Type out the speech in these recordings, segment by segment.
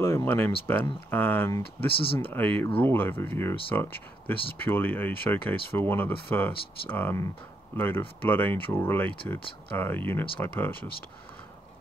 Hello, my name is Ben, and this isn't a rule overview as such. This is purely a showcase for one of the first um, load of Blood Angel related uh, units I purchased.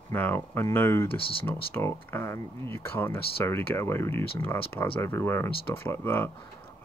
Now, I know this is not stock, and you can't necessarily get away with using las everywhere and stuff like that.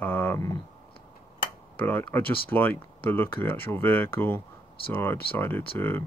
Um, but I, I just like the look of the actual vehicle, so I decided to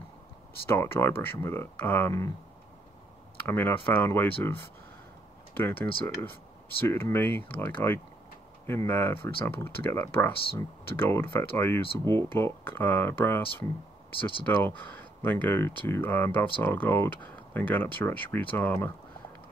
start dry brushing with it. Um, I mean, I found ways of doing things that have suited me. Like I, in there, for example, to get that brass and to gold effect, I use the Warplock uh, brass from Citadel, then go to um, Gold, then going up to Retributor Armor.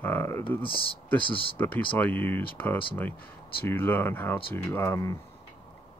Uh, this, this is the piece I used personally to learn how to um,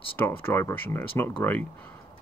start off dry brushing. It's not great,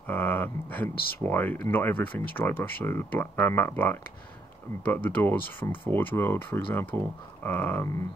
um, hence why not everything's dry brush. So the black, uh, matte black but the doors from Forge World, for example, um,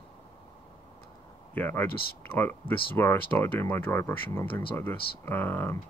yeah, I just I, this is where I started doing my dry brushing on things like this, um,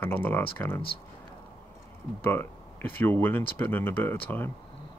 and on the lascannons. But if you're willing to put in a bit of time,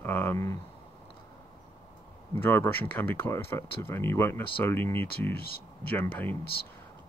um, dry brushing can be quite effective, and you won't necessarily need to use gem paints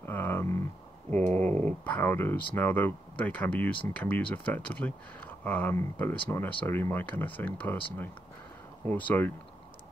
um, or powders. Now, though they can be used and can be used effectively, um, but it's not necessarily my kind of thing personally. Also,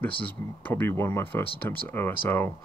this is probably one of my first attempts at OSL,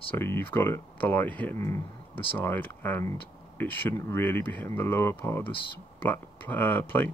so you've got it the light hitting the side, and it shouldn't really be hitting the lower part of this black uh, plate.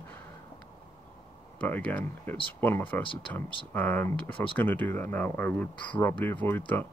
But again, it's one of my first attempts, and if I was going to do that now, I would probably avoid that.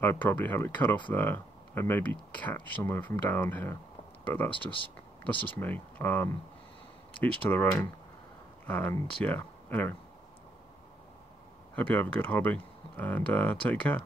I'd probably have it cut off there and maybe catch somewhere from down here, but that's just that's just me. Um, each to their own. And yeah, anyway. Hope you have a good hobby and uh, take care.